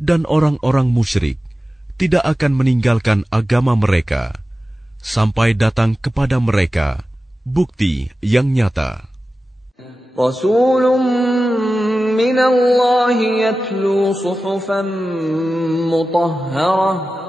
dan orang-orang musyrik tidak akan meninggalkan agama mereka sampai datang kepada mereka bukti yang nyata. Rasulun minallahi yatlu suhufan mutahharah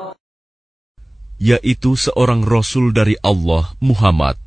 yaitu seorang rasul dari Allah Muhammad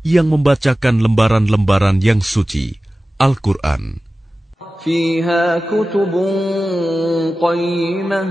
yang membacakan lembaran-lembaran yang suci, Al-Qur'an فيها كتب قيمة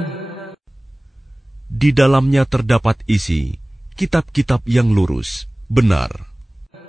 di dalamnya terdapat isi kitab-kitab yang lurus benar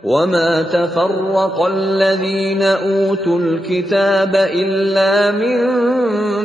وما تفرق الذين أوتوا الكتاب إلا من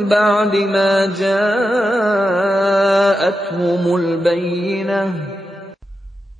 بعد ما جاءتهم البينة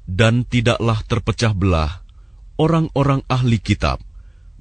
dan tidaklah terpecah belah orang-orang ahli kitab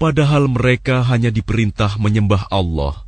Padahal mereka hanya diperintah menyembah Allah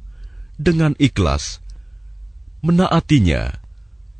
dengan ikhlas, menaatinya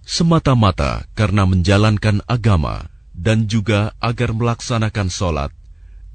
semata-mata karena menjalankan agama dan juga agar melaksanakan sholat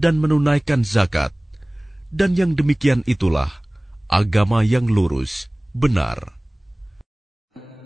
dan menunaikan zakat. Dan yang demikian itulah agama yang lurus, benar.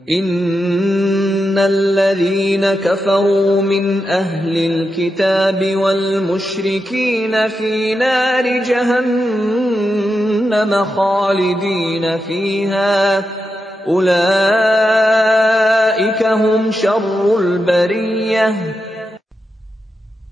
إن الذين كفروا من أهل الكتاب والمشركين في نار جهنم خالدين فيها أولئك هم شر البرية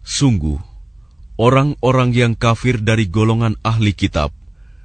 Sungguh, orang-orang yang kafir dari golongan ahli kitab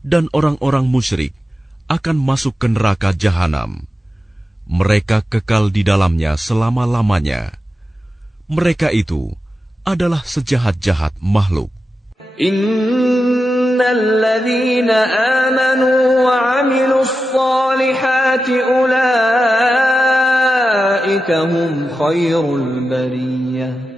dan orang-orang musyrik akan masuk ke neraka jahanam. mereka kekal di dalamnya selama-lamanya. Mereka itu adalah sejahat-jahat makhluk.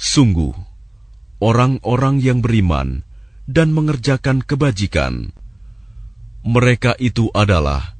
Sungguh, orang-orang yang beriman dan mengerjakan kebajikan, mereka itu adalah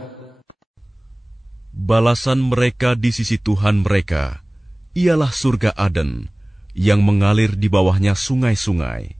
Balasan mereka di sisi Tuhan mereka ialah surga Aden yang mengalir di bawahnya sungai-sungai.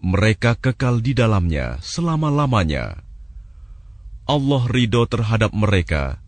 Mereka kekal di dalamnya selama-lamanya. Allah ridho terhadap mereka,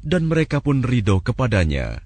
dan mereka pun ridho kepadanya.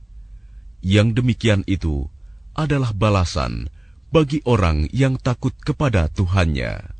Yang demikian itu adalah balasan bagi orang yang takut kepada Tuhannya.